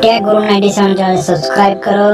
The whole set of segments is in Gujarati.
ટેગ ગુરુ નાઇન્ટી સેવન ચેનલ સબસ્ક્રાઇબ કરો.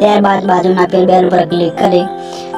ત્યારબાદ બાજુમાં આપેલ બેલ ઉપર ક્લિક કરી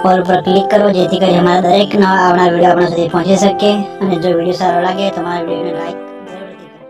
ઓલ ઉપર ક્લિક કરો, જેથી કરી અમારા દરેક નવા આવનાર વીડિયો આપણા સુધી પહોંચી શકે. અને જો વીડિયો સારો લાગે તો અમારા વિડીયોને લાઈક જરૂરથી કરો.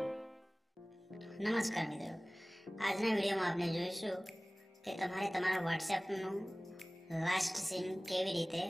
નમસ્કાર મિત્રો. આજના વિડીયોમાં આપણે જોઈશું કે તમારે તમારા વોટ્સએપનું લાસ્ટ સીન કેવી રીતે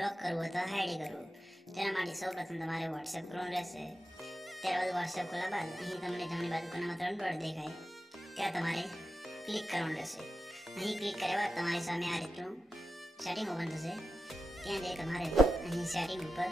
લોક કરવું અથવા હાઈડ કરવું. તેના માટે સૌપ્રથમ તમારે વોટ્સએપ કરવાનું રહેશે. ત્યારબાદ વોટ્સએપ ખોલ્યા બાદ અહીં તમને જમણી બાજુ કોનામાં ત્રણ ડોટ દેખાય. ત્યાં તમારે ક્લિક કરવાનું રહેશે અહીં ક્લિક કર્યા બાદ તમારી સામે આ રીતનું સેટિંગ ઓપન થશે ત્યાં જઈ તમારે અહીં સેટિંગ ઉપર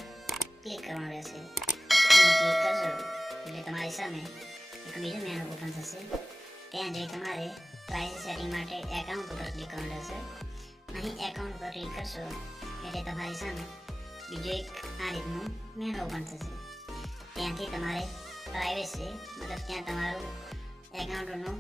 ક્લિક કરવાનું રહેશે ક્લિક કરશો એટલે તમારી સામે એક બીજું મેનુ ઓપન થશે ત્યાં જઈ તમારે પ્રાઇસ સેટિંગ માટે એકાઉન્ટ ઉપર ક્લિક કરવાનું રહેશે અહીં એકાઉન્ટ પર ક્લિક કરશો એટલે તમારી સામે બીજો એક આ રીતનું મેનુ ઓપન થશે ત્યાંથી તમારે પ્રાઇવેસી મતલબ ત્યાં તમારું એકાઉન્ટનું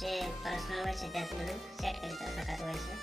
જે પર્સનલ હોય છે ત્યાંથી બધું સેટ કરી શકાતું હોય છે.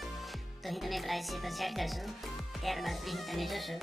તો અહીં તમે પ્રાઇવેસી પર સેટ કરશો, ત્યારબાદ અહીં તમે જોશો.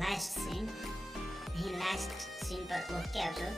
લાસ્ટ સીન અહીં લાસ્ટ સીન પર ઓકે આવશો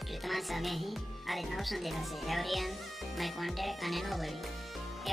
એટલે તમારી સામે અહીં આ રીતના ઓપ્શન દેખાશે. એવરીયન માય કોન્ટેક્ટ અને નો બડી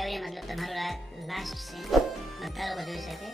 એવરી મતલબ તમારું લાસ્ટ સીન બધા લોકો જોઈ શકે.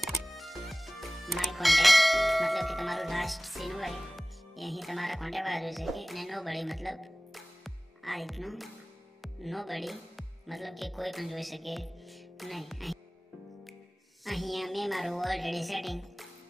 માય કોન્ટેક્ટ મતલબ કે તમારું લાસ્ટ સીન હોય. અહીં તમારા કોન્ટેક્ટ જોઈ શકે અને નો બડી મતલબ આ રીતનું નો બડી મતલબ કે કોઈ પણ જોઈ શકે નહીં. અહીં- અહીંયા મેં મારું ઓલરેડી સેટિંગ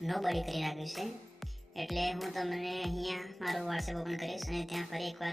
નો બડી કરી રાખ્યું છે. એટલે હું તમને અહીંયા મારું વોટ્સએપ ઓપન કરીશ અને ત્યાં ફરી એકવાર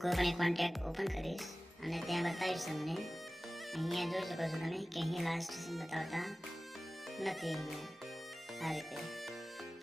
કોઈ પણ કોન્ટેક્ટ ઓપન કરીશ અને ત્યાં બતાવીશ તમને. અહીંયા જોઈ શકો છો તમે કે અહીંયા લાસ્ટ બતાવતા નથી અહીંયા. આ રીતે.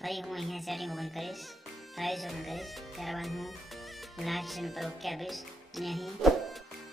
ફરી હું અહીંયા સેટિંગ ઓપન કરીશ. પ્રાઇસ ઓપન કરીશ ત્યારબાદ હું લાસ્ટ સીન પર ઓકે આપીશ અને અહીં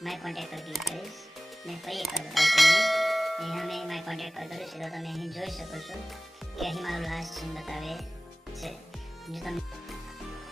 માય કોન્ટેક્ટ પર ક્લિક કરીશ ને ફરી એકવાર બતાવીશ તમને અહીંયા માય કોન્ટેક્ટ પર કર્યું છે તો તમે અહીં જોઈ શકો છો કે અહીં મારું લાસ્ટ સીન બતાવે છે જો તમે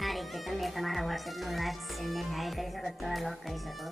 આ રીતે તમે તમારા વોટ્સએપનો લાસ્ટ સીનને હાઈડ કરી શકો તો લોક કરી શકો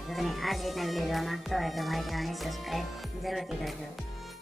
જો તમે આ જ રીતના વીડિયો જોવા માંગતો હોય તો મારી ચેનલને સબસ્ક્રાઈબ જરૂરથી કરજો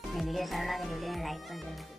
અને વીડિયો સારો લાગે તો વિડીયોને લાઈક પણ જરૂરથી